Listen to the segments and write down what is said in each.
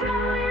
Були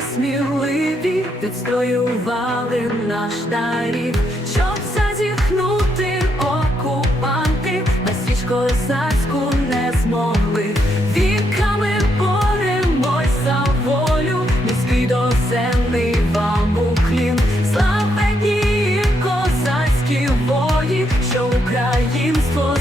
і сміливі, відстоювали наш дарів, щоб зазіхнути окупанти, на січ козацьку не змогли. Віками боремось за волю, міський доземний вам уклін. Славетні козацькі вої, що українство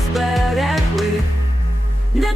зберегли. Не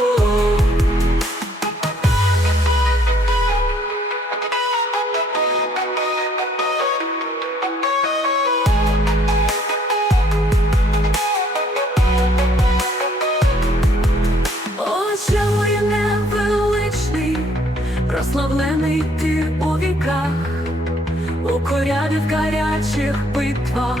у коряди в гарячих битвах,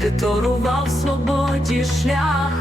ти торував свободі шлях,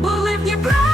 були в Дніпра